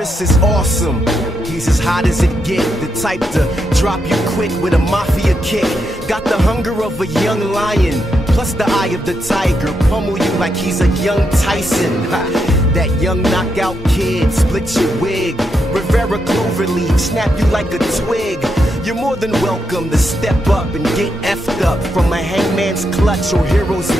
Chris is awesome. He's as hot as it get, the type to drop you quick with a mafia kick. Got the hunger of a young lion, plus the eye of the tiger. Pummel you like he's a young Tyson. that young knockout kid, split your wig. Rivera Cloverleaf, snap you like a twig. You're more than welcome to step up and get effed up from a hangman's clutch or hero's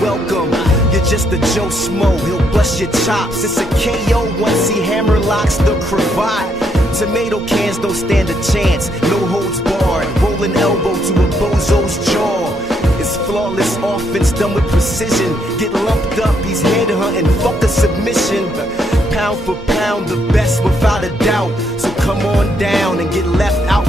welcome. You're just a Joe Smo, he'll bust your chops. It's a KO once he hammer locks the cravat. Tomato cans don't stand a chance, no holds barred. Rolling elbow to a bozo's jaw. It's flawless offense done with precision. Get lumped up, he's head hunting, fuck a submission. Pound for pound, the best without a doubt. So come on down and get left out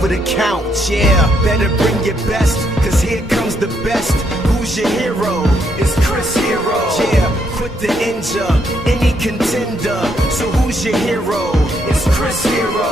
for the count. Yeah, better bring your best, cause here comes the best. Who's your hero? It's Chris Hero. Yeah, quit the injure, any contender. So who's your hero? It's Chris Hero.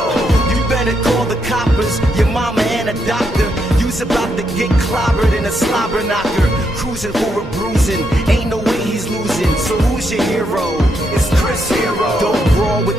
You better call the coppers, your mama and a doctor. You's about to get clobbered in a slobber knocker. Cruising for a bruising, ain't no way he's losing. So who's your hero?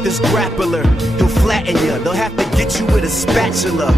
This grappler, he'll flatten you. They'll have to get you with a spatula.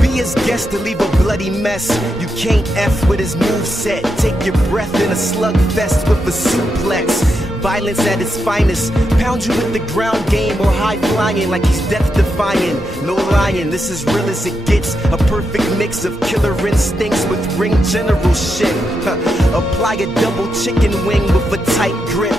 Be his guest to leave a bloody mess. You can't F with his move set. Take your breath in a slugfest with a suplex. Violence at its finest. Pound you with the ground game or high flying like he's death defying. No lying, this is real as it gets. A perfect mix of killer instincts with ring generalship. Huh. Apply a double chicken wing with a tight grip.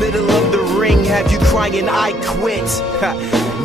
Middle of ring, have you crying, I quit. Ha.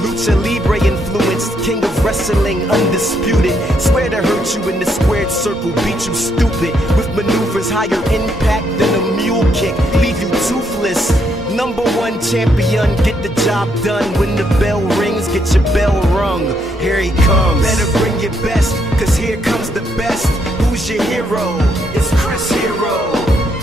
Lucha Libre influenced, king of wrestling, undisputed. Swear to hurt you in the squared circle, beat you stupid. With maneuvers higher impact than a mule kick, leave you toothless. Number one champion, get the job done. When the bell rings, get your bell rung. Here he comes. Better bring your best, cause here comes the best. Who's your hero? It's Chris Hero.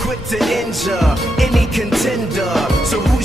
Quit to injure any contender.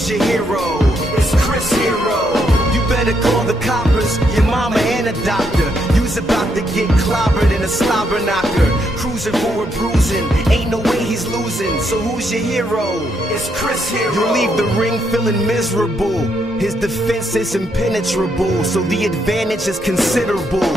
Who's your hero? It's Chris Hero. You better call the coppers, your mama and a doctor. You's about to get clobbered in a slobber knocker. Cruising for a bruising, ain't no way he's losing. So who's your hero? It's Chris Hero. You leave the ring feeling miserable. His defense is impenetrable, so the advantage is considerable.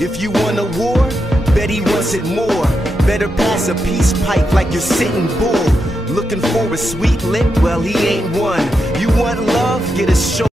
If you want a war, bet he wants it more. Better pass a peace pipe like you're sitting bull. Looking for a sweet lip? Well, he ain't one. You want love? Get a show.